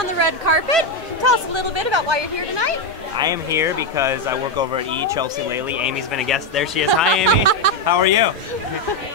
on the red carpet. Tell us a little bit about why you're here tonight. I am here because I work over at E Chelsea Lately. Amy's been a guest. There she is. Hi, Amy. How are you?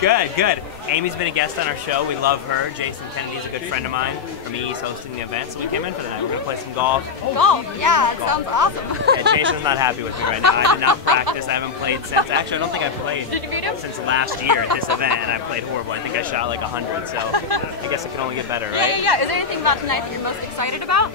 good, good. Amy's been a guest on our show. We love her. Jason Kennedy's a good friend of mine from E. He's hosting the event, so we came in for the night. We're gonna play some golf. Golf, yeah, it sounds awesome. Yeah, Jason's not happy with me right now. I did not practice. I haven't played since. Actually, I don't think I played Did you beat him? since last year at this event, and I played horrible. I think I shot like 100. So I guess it can only get better, Yeah, right? yeah, yeah. Is there anything about tonight that you're most excited about?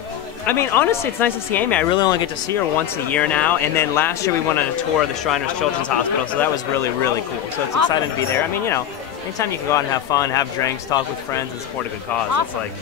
I mean, honestly, it's nice to see Amy. I really only get to see her once a year now. And then last year we went on a tour of the Shriners Children's Hospital, so that was really, really cool. So it's exciting to be there. I mean, you know, anytime you can go out and have fun, have drinks, talk with friends, and support a good cause, it's like,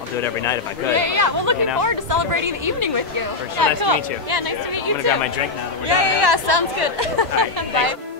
I'll do it every night if I could. Yeah, yeah, yeah. Well, looking You know? forward to celebrating the evening with you. For sure. Yeah, Nice to meet you. Yeah, nice to meet you. I'm gonna too. grab my drink now that we're Yeah, done. yeah, yeah. Sounds good. right, Bye. thanks.